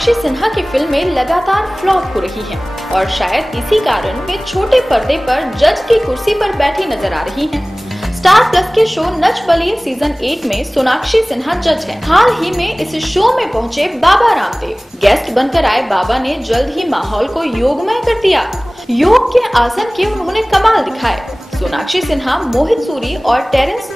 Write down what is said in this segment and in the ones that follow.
सोनाक्षी सिन्हा की फ़िल्में लगातार फ्लॉप हो रही हैं और शायद इसी कारण वे छोटे पर्दे पर जज की कुर्सी पर बैठी नज़र आ रही हैं। स्टार प्लस के शो नच बलिए सीज़न 8 में सोनाक्षी सिन्हा जज हैं। हाल ही में इस शो में पहुँचे बाबा रामदेव गेस्ट बनकर आए बाबा ने जल्द ही माहौल को योगमय कर दिया योग के आसन के उन्होंने कमाल दिखाए सोनाक्षी सिन्हा, मोहित सूरी और टेरेंस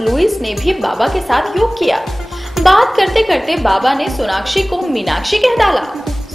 लुइस ने भी बाबा के साथ योग किया बात करते करते बाबा ने सोनाक्षी को मीनाक्षी कह डाला।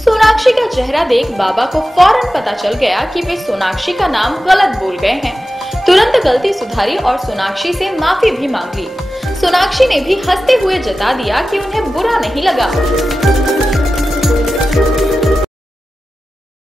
सोनाक्षी का चेहरा देख बाबा को फ़ौरन पता चल गया कि वे सोनाक्षी का नाम गलत बोल गए हैं। तुरंत गलती सुधारी और सोनाक्षी से माफ़ी भी मांग ली। सोनाक्षी ने भी हँसते हुए जता दिया कि उन्हें बुरा नहीं लगा।